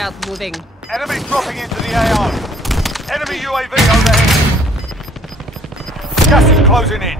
Workout moving. Enemy dropping into the AO. Enemy UAV overhead. Gas is closing in.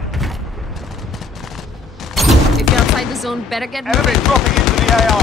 If you're outside the zone, better get Enemy moving. dropping into the AO.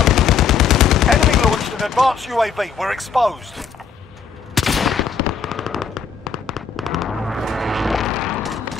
Enemy launched an advanced UAV. We're exposed.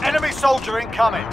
Enemy soldier incoming.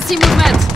I see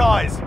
skies.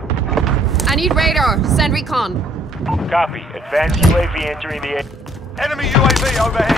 I need radar. Send recon. Copy. Advanced UAV entering the area. Enemy UAV overhead.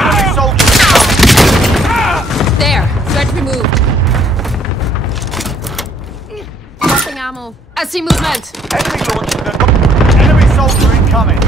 Enemy soldier. There. Threat removed. Dropping ammo. I see movement. Enemy launched an Enemy soldier incoming.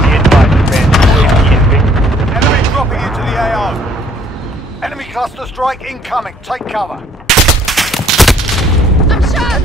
Be advised, advanced UAV inbound. Enemy dropping into the AO. Enemy cluster strike incoming. Take cover. I'm shot.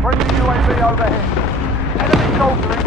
Friendly UAV overhead. Enemy soldier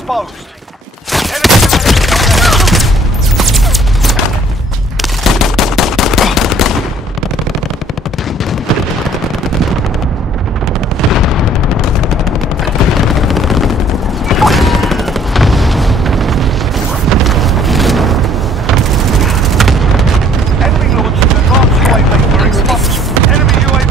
exposed.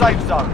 safe zone.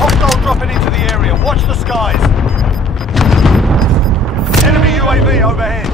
Hostile dropping into the area. Watch the skies. Enemy UAV overhead.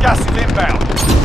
Gas is inbound.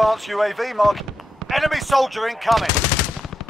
Advanced UAV mark. Enemy soldier incoming.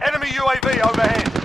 Enemy UAV overhead.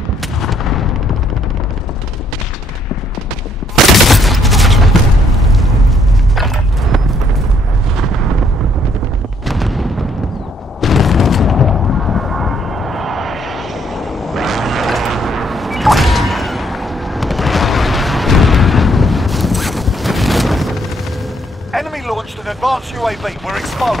Enemy launched an advanced UAV. We're exposed.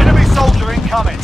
Enemy soldier incoming.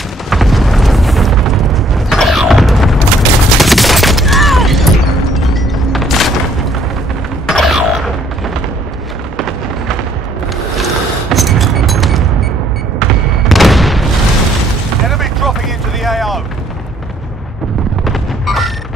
Enemy dropping into the AO.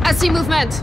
I see movement.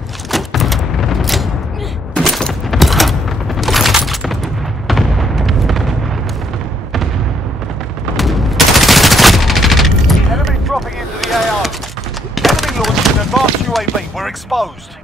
Enemy dropping into the AO. Enemy launched an advanced We're exposed.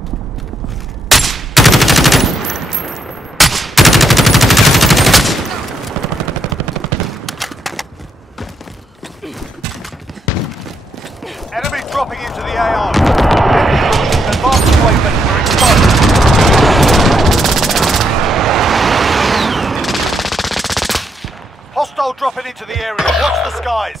Hostile dropping into the area. Watch the skies.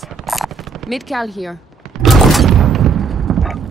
Midcal here.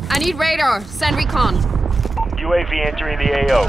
I need radar. Send recon. UAV entering the AO.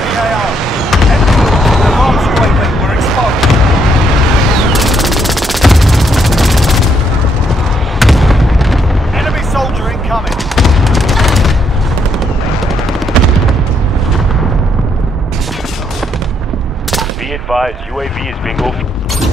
The AO. Enemy launched an advanced UAV. We're exposed. Enemy soldier incoming. Be advised, UAV is bingo.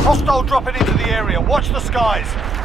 Hostile dropping into the area. Watch the skies.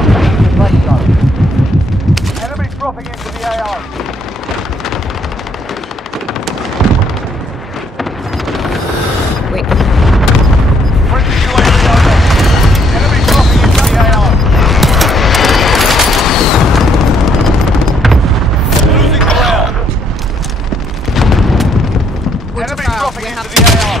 Dropping into the AR.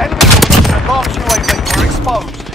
Enemy marked UAV. We're exposed.